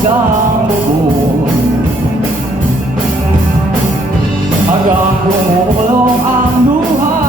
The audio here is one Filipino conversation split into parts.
sa lubong Hanggang kumulong ang luha.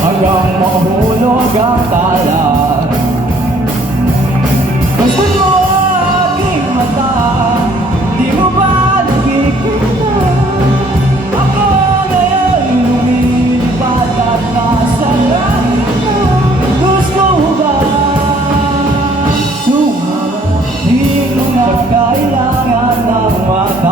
Hanggang mahulog ang tala.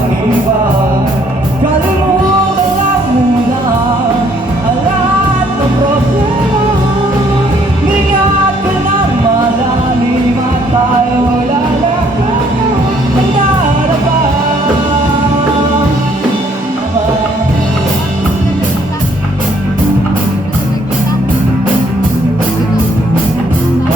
Salve,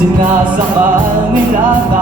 sinasakal nila na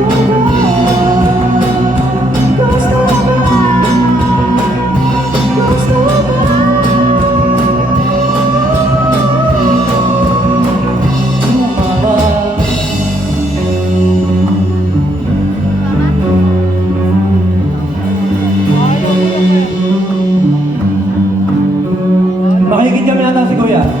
bigyan mo yata si Kuya.